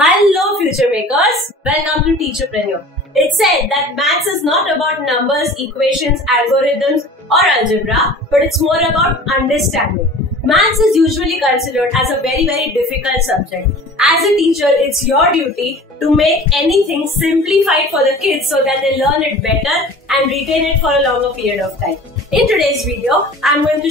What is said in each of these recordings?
Hello, future makers. Welcome to Teacherpreneur. It's said that maths is not about numbers, equations, algorithms, or algebra, but it's more about understanding. Maths is usually considered as a very, very difficult subject. As a teacher, it's your duty to make anything simplified for the kids so that they learn it better and retain it for a longer period of time. In today's video, I'm going to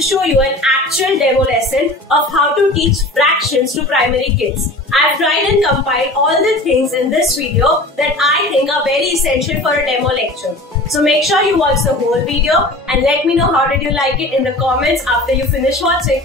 show you an actual demo lesson of how to teach fractions to primary kids. I've tried and compiled all the things in this video that I think are very essential for a demo lecture. So make sure you watch the whole video and let me know how did you like it in the comments after you finish watching.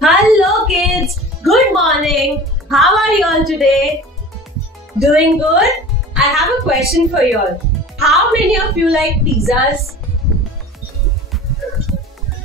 Hello kids, good morning. How are you all today? Doing good? I have a question for you all. How many of you like pizzas?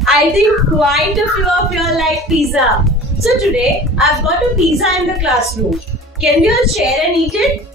I think quite a few of you all like pizza. So today I've got a pizza in the classroom. Can we all share and eat it?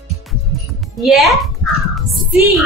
Yeah? See,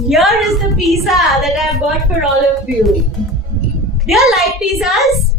here is the pizza that I've got for all of you. Do you like pizzas?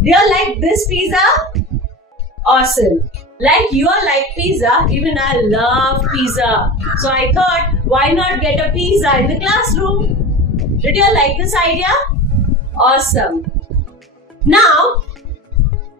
Do you like this pizza? Awesome. Like you like pizza, even I love pizza. So I thought, why not get a pizza in the classroom? Did you like this idea? Awesome. Now,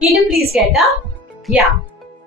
can you please get up? Yeah.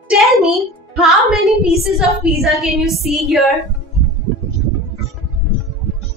Tell me, how many pieces of pizza can you see here?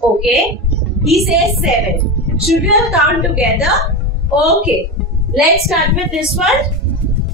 Okay. He says seven. Should we all count together? Okay. Let's start with this one.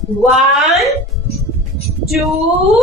One, two,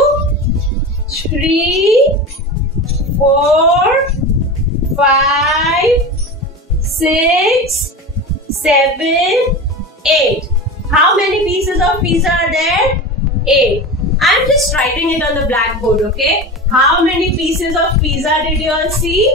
three, four, five, six, seven, eight. How many pieces of pizza are there? Eight. I'm just writing it on the blackboard, okay? How many pieces of pizza did you all see?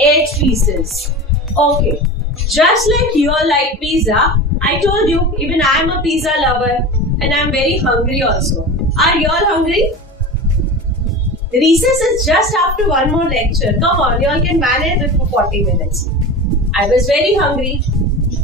Eight pieces. Okay. Just like you all like pizza, I told you, even I am a pizza lover and I am very hungry also. Are you all hungry? Recess is just after one more lecture. Come on, you all can manage it for 40 minutes. I was very hungry.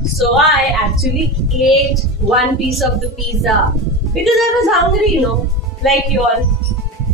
So I actually ate one piece of the pizza because I was hungry, you know, like you all.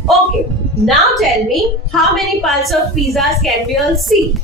Okay, now tell me how many parts of pizzas can we all see?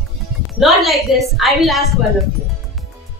Not like this. I will ask one of you.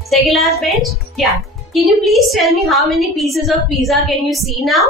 Second last bench? Yeah. Can you please tell me how many pieces of pizza can you see now?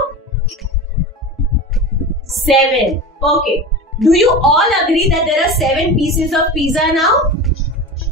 Seven. Okay. Do you all agree that there are seven pieces of pizza now?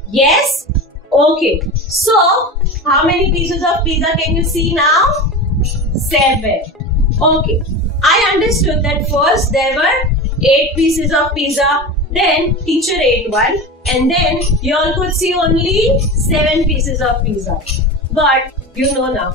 Yes? Okay. So, how many pieces of pizza can you see now? Seven. Okay. I understood that first there were eight pieces of pizza. Then teacher ate one. And then you all could see only seven pieces of pizza. But you know now,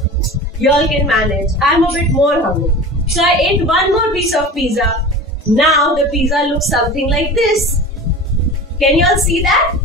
you all can manage. I'm a bit more hungry. So I ate one more piece of pizza. Now the pizza looks something like this. Can you all see that?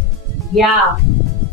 Yeah.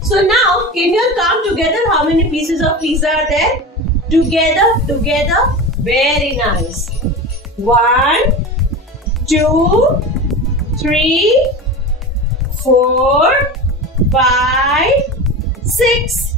So now, can you all count together how many pieces of pizza are there? Together, together. Very nice. One, two, three, four, five, six.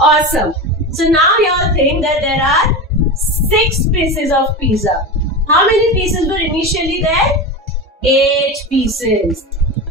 Awesome. So now you all think that there are six pieces of pizza. How many pieces were initially there? Eight pieces.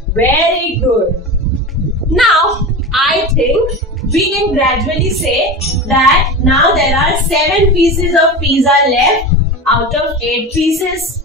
Very good. Now, I think we can gradually say that now there are seven pieces of pizza left out of eight pieces.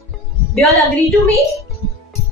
Do you all agree to me?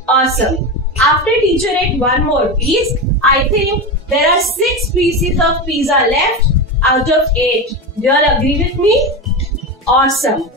Awesome. After teacher ate one more piece, I think there are six pieces of pizza left out of eight. Do you all agree with me? Awesome.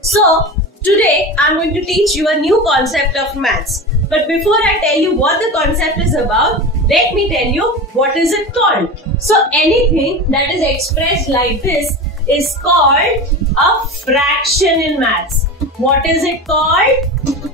So, today I'm going to teach you a new concept of maths. But before I tell you what the concept is about, let me tell you what is it called. So, anything that is expressed like this is called a fraction in maths. What is it called?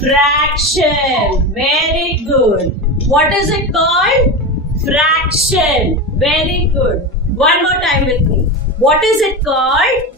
Fraction. Very good. What is it called? Fraction. Very good. One more time with me. What is it called?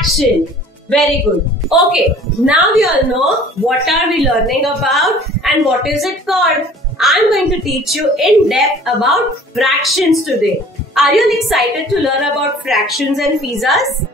Fraction. Very good. Okay, now we all know what are we learning about and what is it called. I'm going to teach you in depth about fractions today. Are you excited to learn about fractions and pizzas?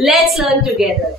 Let's learn together.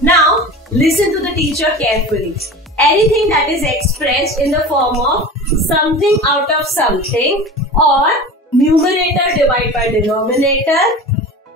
Now, listen to the teacher carefully. Anything that is expressed in the form of something out of something or numerator divided by denominator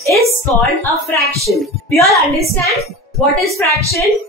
is called a fraction. You all understand what is fraction?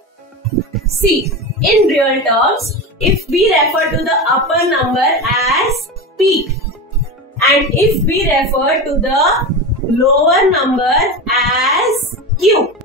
See, in real terms, if we refer to the upper number as P and if we refer to the lower number as Q.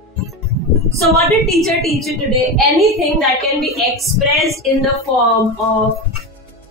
So what did teacher teach you today? Anything that can be expressed in the form of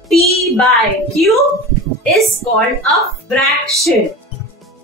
P by Q is called a fraction.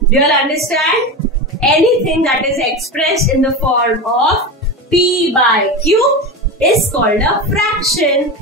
Do you all understand? Anything that is expressed in the form of P by Q is called a fraction.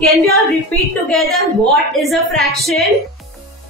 Can we all repeat together what is a fraction?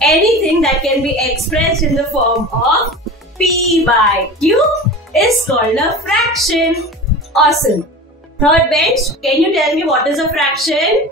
Anything that can be expressed in the form of P by Q is called a fraction. Awesome. Third bench, can you tell me what is a fraction?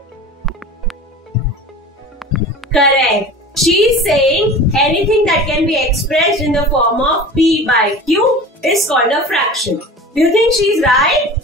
Correct. She is saying anything that can be expressed in the form of P by Q is called a fraction. Do you think she's right?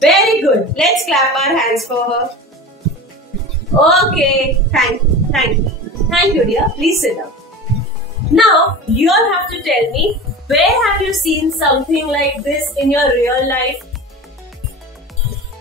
Very good. Let's clap our hands for her. Okay. Thank you. Thank you. Thank you, dear. Please sit down. Now, you all have to tell me where have you seen something like this in your real life?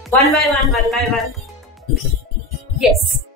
One by one, one by one. Yes.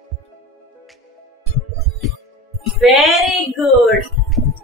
Very good.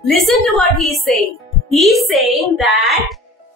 Listen to what he's saying. He's saying that,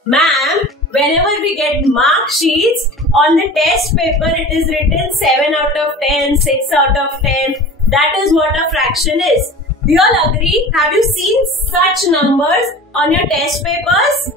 ma'am, whenever we get mark sheets on the test paper, it is written 7 out of 10, 6 out of 10. That is what a fraction is. Do you all agree? Have you seen such numbers on your test papers?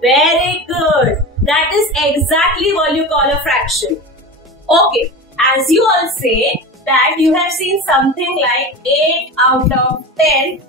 Very good. That is exactly what you call a fraction. Okay, as you all say, that you have seen something like 8 out of 10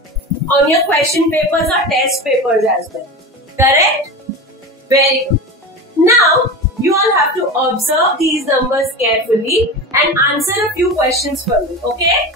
on your question papers or test papers as well. Correct? Very good. Now, you all have to observe these numbers carefully and answer a few questions for me, okay?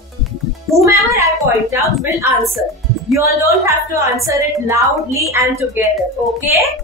Whomever I point out will answer. You all don't have to answer it loudly and together, okay?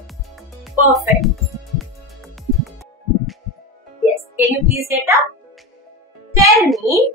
Perfect. Yes, can you please get up? Tell me,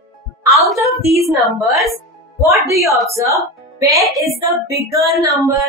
out of these numbers, what do you observe? Where is the bigger number?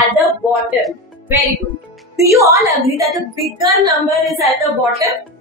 At the bottom. Very good. Do you all agree that the bigger number is at the bottom?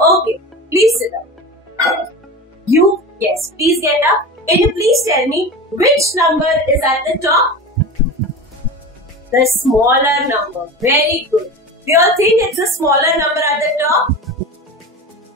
Okay, please sit up. You, yes, please get up. Can you please tell me which number is at the top? The smaller number. Very good. Do you all think it's a smaller number at the top?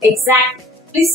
Exactly.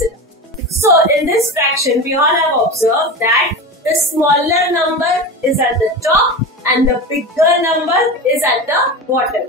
So in this fraction, we all have observed that the smaller number is at the top and the bigger number is at the bottom.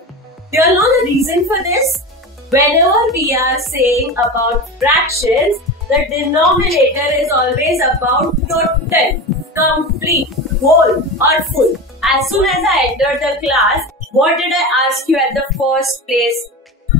Do you all know the reason for this? Whenever we are saying about fractions, the denominator is always about total, complete, whole or full. As soon as I entered the class, what did I ask you at the first place?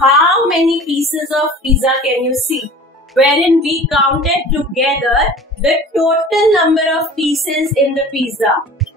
How many pieces of pizza can you see? Wherein we counted together the total number of pieces in the pizza.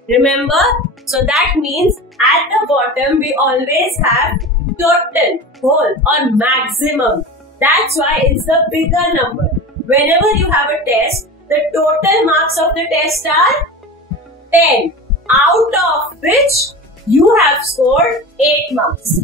Remember? So that means at the bottom we always have total, whole or maximum. That's why it's the bigger number. Whenever you have a test, the total marks of the test are 10, out of which you have scored 8 marks.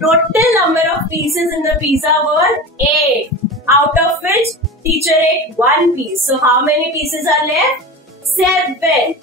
Total number of pieces in the pizza were 8. Out of which teacher ate 1 piece. So how many pieces are left? 7.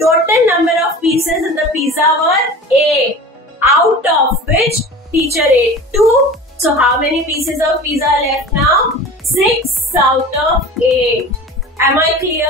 Total number of pieces in the pizza were 8. Out of which teacher ate 2. So how many pieces of pizza are left now? 6 out of 8. Am I clear?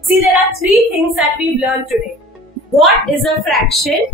See there are three things that we've learned today. What is a fraction?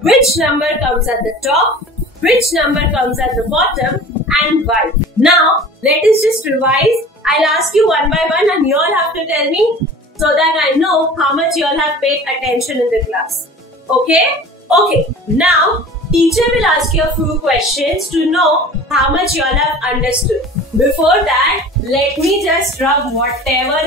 Which number comes at the top? Which number comes at the bottom? And why? Now, let us just revise. I'll ask you one by one and you all have to tell me so that I know how much you all have paid attention in the class. Okay? Okay. Now, teacher will ask you a few questions to know how much you all have understood. Before that, let me just rub whatever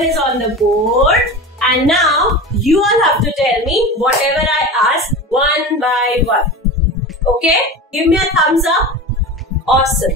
is on the board and now you all have to tell me whatever I ask one by one. Okay? Give me a thumbs up. Awesome.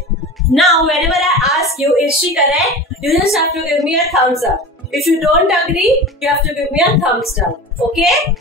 Now, whenever I ask you, is she correct? You just have to give me a thumbs up. If you don't agree, you have to give me a thumbs down. Okay?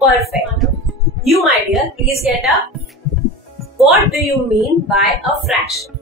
Perfect. You, my dear, please get up. What do you mean by a fraction?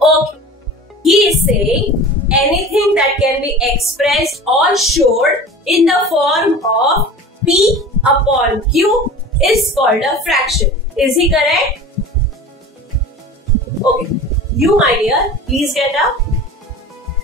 Okay. Saying anything that can be expressed or showed in the form of P upon Q is called a fraction. Is he correct? Okay. You, my dear, please get up.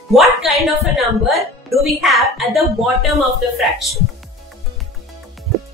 What kind of a number do we have at the bottom of the fraction?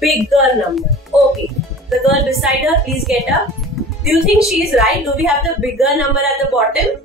Bigger number. Okay. The girl beside her, please get up. Do you think she is right? Do we have the bigger number at the bottom?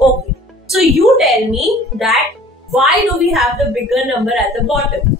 Okay. So you tell me that why do we have the bigger number at the bottom?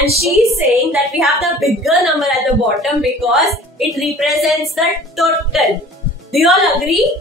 And she is saying that we have the bigger number at the bottom because it represents the total. Do you all agree?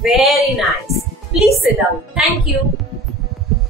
Very nice. Please sit down. Thank you.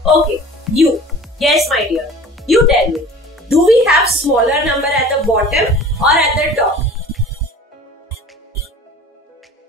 Okay, you. Yes, my dear. You tell me. Do we have smaller number at the bottom or at the top?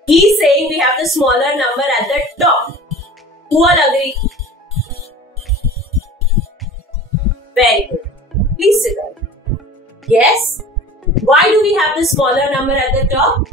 He's saying we have the smaller number at the top. Who all agree? Very good. Please sit down. Yes? Why do we have the smaller number at the top?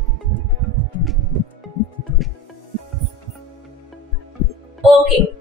Okay.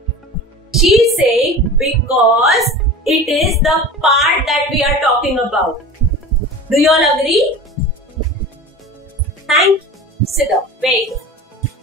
She's saying because it is the part that we are talking about. Do you all agree? Thank you. Sit up. Good.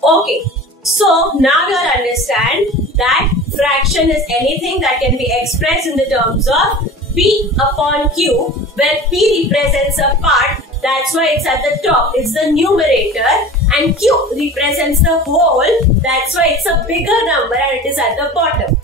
Okay. So now you understand that fraction is anything that can be expressed in the terms of P upon Q, where P represents a part, that's why it's at the top. It's the numerator. And Q represents the whole, that's why it's a bigger number and it is at the bottom.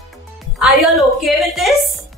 Are you all okay with this?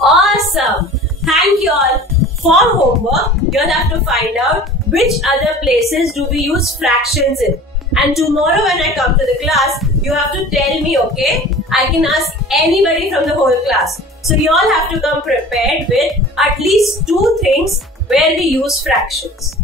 Awesome. Thank you all. For homework, you'll have to find out which other places do we use fractions in. And tomorrow when I come to the class, you have to tell me, okay? I can ask anybody from the whole class. So you all have to come prepared with at least two things where we use fractions.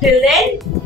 Till then,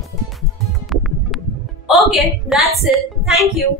okay, that's it. Thank you.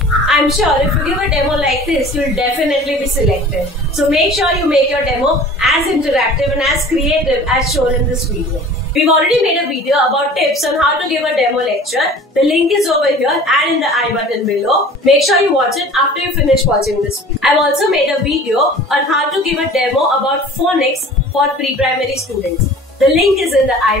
I'm sure if you give a demo like this, you'll definitely be selected. So make sure you make your demo as interactive and as creative as shown in this video. We've already made a video about tips on how to give a demo lecture. The link is over here and in the i button below. Make sure you watch it after you finish watching this video. I've also made a video on how to give a demo about phonics for pre-primary students. The link is in the i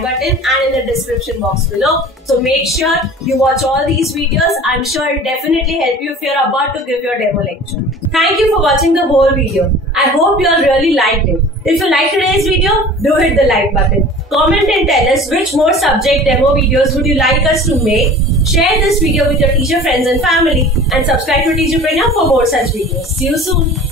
button and in the description box below. So make sure you watch all these videos. I'm sure it'll definitely help you if you're about to give your demo lecture. Thank you for watching the whole video. I hope you all really liked it. If you liked today's video, do hit the like button. Comment and tell us which more subject demo videos would you like us to make. Share this video with your teacher friends and family and subscribe to Teacherpreneur for more such videos. See you soon.